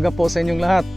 Umaga po sa inyong lahat.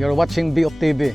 You're watching B of TV.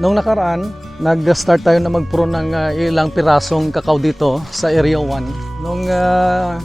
Noong nakaraan, nag-start tayo na magpro ng ah, ilang pirasong kakao dito sa Area 1. Nung uh,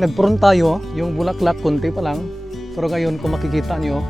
nagpron tayo, yung bulaklak kunti pa lang. Pero ngayon kung makikita nyo,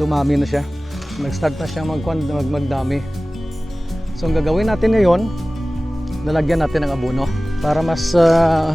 dumami na siya. Nag-start na siya mag, mag magdami. So ang gagawin natin ngayon, lalagyan natin ng abono para mas ah,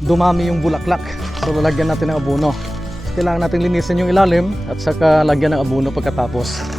dumami yung bulaklak. So lalagyan natin ng abono. Kailangan natin linisin yung ilalim at saka lagyan ng abono pagkatapos.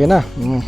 Okay na. Mm.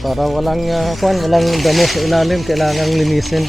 Para walang uh, kwan, walang damo sa ilalim, kailangan linisin.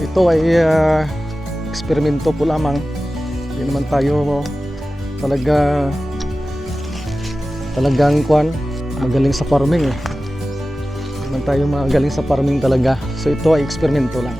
Ito ay uh, eksperimento po lamang. Hindi naman tayo talaga talagang kwan magaling sa farming eh. Naman tayo magaling sa farming talaga. So ito ay eksperimento lang.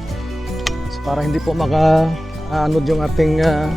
So, para hindi po maka aanod yung ating ah,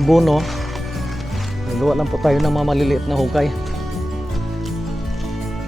abono nagawa lang po tayo ng mga maliliit na hukay.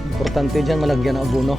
Importante dyan malagyan ng abono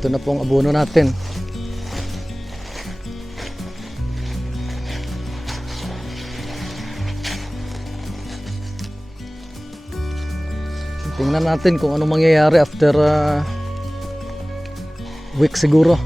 ito na po ang abono natin. Tingnan natin kung ano mangyayari after uh, week siguro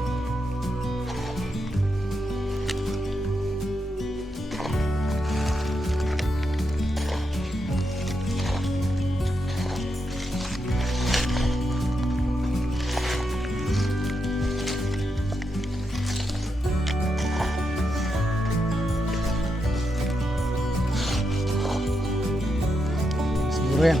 siguro yan.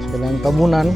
So, kailangan tabunan.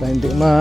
Para hindi ma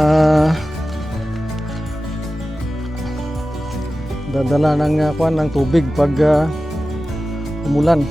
dadala ng uh, kwan ng tubig pag uh, umulan.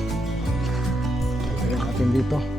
Lagyan natin dito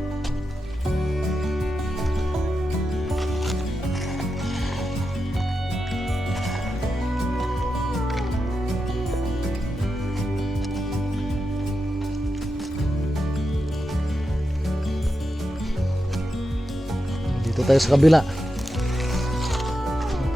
dito tayo sa kabila.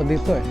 Pa dito eh.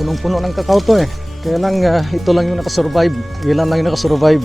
Punong-puno ng kakao to eh. Kaya lang ah, ito lang yung nakasurvive. Ilan lang yung nakasurvive.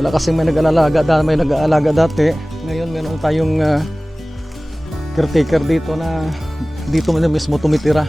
Wala kasing may nag-aalaga dati may nag-aalaga dati. Ngayon meron tayong ah, caretaker dito na dito man mismo tumitira.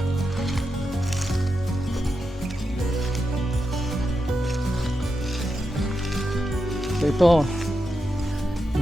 So ito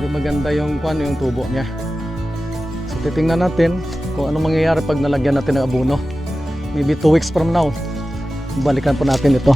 hindi maganda yung kwan yung tubo niya. So titingnan natin kung ano mangyayari pag nalagyan natin ng abono maybe 2 weeks from now balikan po natin ito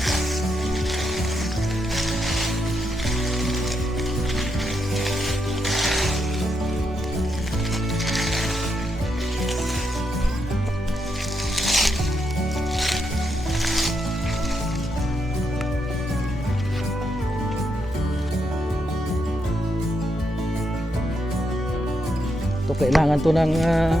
So kailangan to ng ah,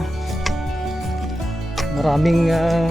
maraming ah,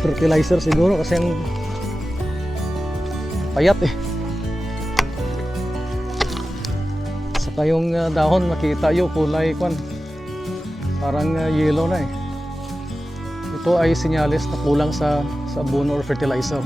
fertilizer siguro kasi ang payat eh. Saka yung ah, dahon makita yung kulay kwan. Parang ah, yellow na eh. Ito ay sinyalis na kulang sa sa abono or fertilizer.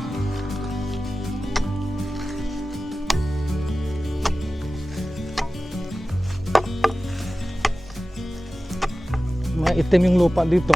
Maitim yung lupa dito.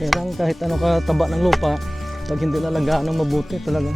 Kaya lang kahit ano kataba ng lupa, pag hindi lalagaan ng mabuti talaga.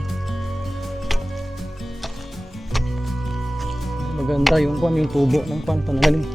Maganda yung kwan, yung tubo ng kwan, panagaling.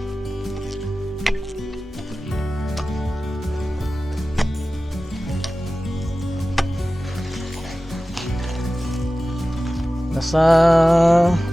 Nasa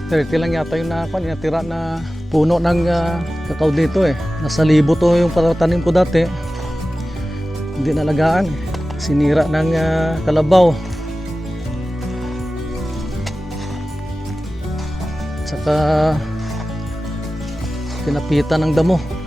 30 lang yata yung nakakon, yung natira na puno ng ah, kakao dito eh. Nasa libo to yung patatanim ko dati. Hindi nalagaan. eh. Sinira ng ah, kalabaw. Saka kinapitan ng damo.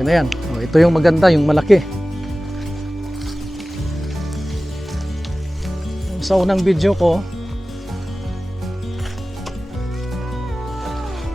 Yun na yan. O, ito yung maganda, yung malaki. Sa unang video ko,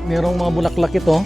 merong mga bulaklak ito.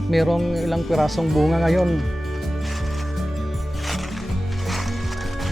At merong ilang pirasong bunga ngayon.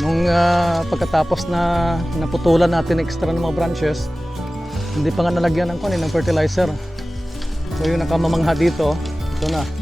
Nung ah, pagkatapos na naputulan natin extra ng mga branches, hindi pa nga nalagyan ng, kunin, ng fertilizer. So yung nakamamangha dito, ito na.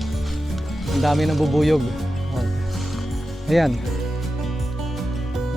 Ang dami ng bubuyog. Ayan.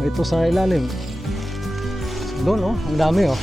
Ito sa ilalim. Doon oh, ang dami oh.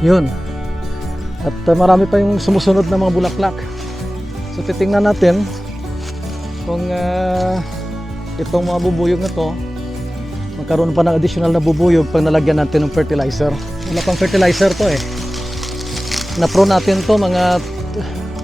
Yun. At uh, marami pa yung sumusunod na mga bulaklak. So titingnan natin kung uh, itong mga bubuyog na to magkaroon pa ng additional na bubuyog pag nalagyan natin ng fertilizer. Wala pang fertilizer to eh. Na-pro natin to mga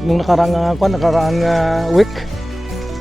nung nakarang uh, kwan, nakarang uh, week.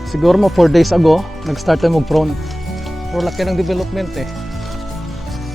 Siguro mga 4 days ago, nag-start tayo mag-prone. Pero laki ng development eh.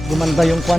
Gumanda yung kwan.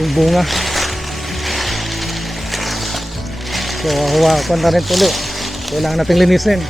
Yung bunga. So, huwa kwan na rin tuloy. Kailangan nating linisin.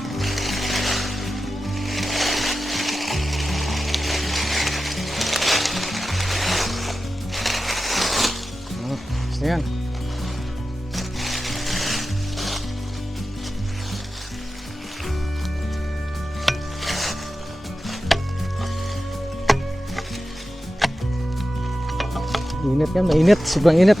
Init yan, mainit, sobrang init.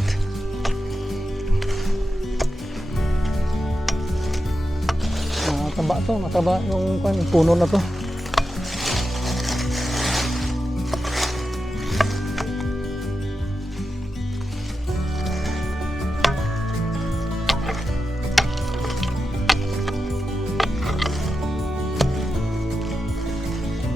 Mataba to, mataba yung, yung puno na to.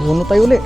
Buno tayo uli.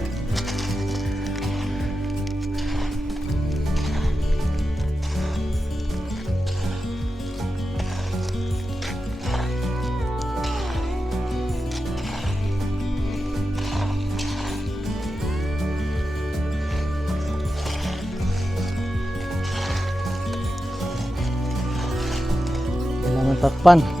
Kailangan takpan.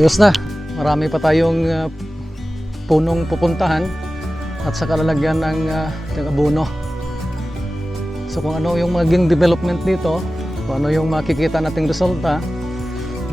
Ayos na. Marami pa tayong ah, punong pupuntahan at saka lalagyan ng uh, abono. So kung ano yung maging development dito, kung ano yung makikita nating resulta,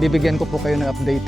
bibigyan ko po kayo ng update.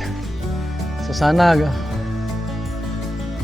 So sana ah,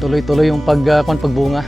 tuloy-tuloy yung pag, uh, pagbunga.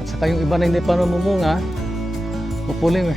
At saka yung iba na hindi pa namumunga, hopefully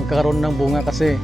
magkakaroon ng bunga kasi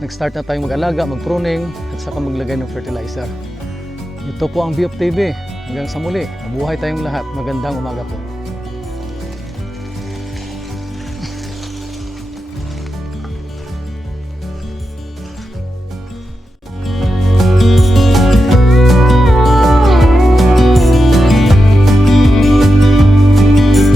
nag-start na tayong mag-alaga, mag-pruning at saka maglagay ng fertilizer. Ito po ang BF TV. Hanggang sa muli, mabuhay tayong lahat. Magandang umaga po.